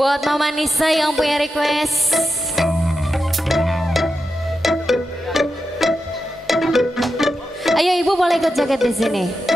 Buat Mama Nisa yang punya request. Ayo ibu boleh ikut jaket di sini.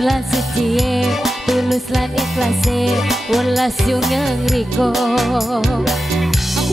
Lan suci Tulus lan ikhlase Welas yung ngriko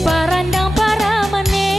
Parandang para mane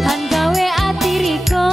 Han gawe ati riko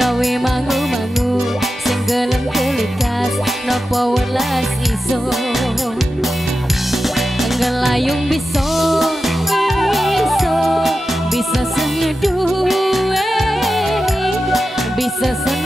Gawe mangu-mangu Sing gelem kelikas Nopo welas iso. Ngelayung bisa Iso Bisa senyeduwe Bisa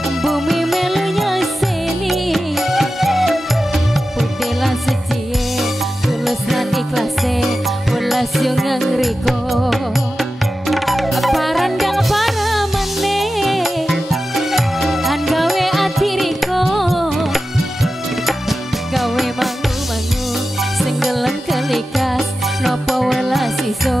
iso.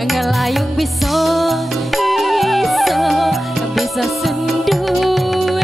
Ngelayung bisa iso bisa senduweni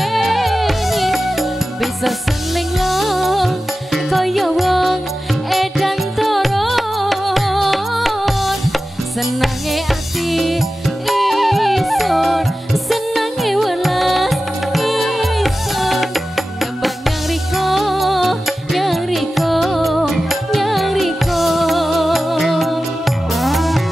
bisa senlinglong kaya wong edan toron. Senange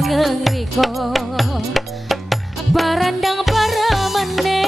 ngeriko Barandang para mene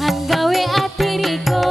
anggawe ati riko.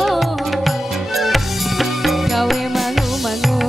Gawe mangu-mangu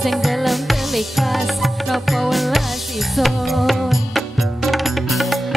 Senggelem telikas Nopo welas ison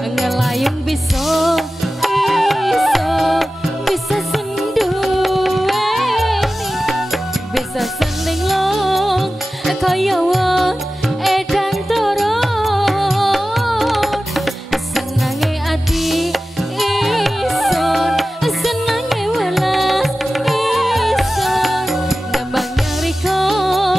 Ngelayung biso Iso Bisa senduweni Bisa sending long Kaya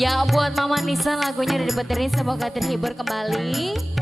Ya buat Mama Nisa lagunya dari Baterin semoga terhibur kembali.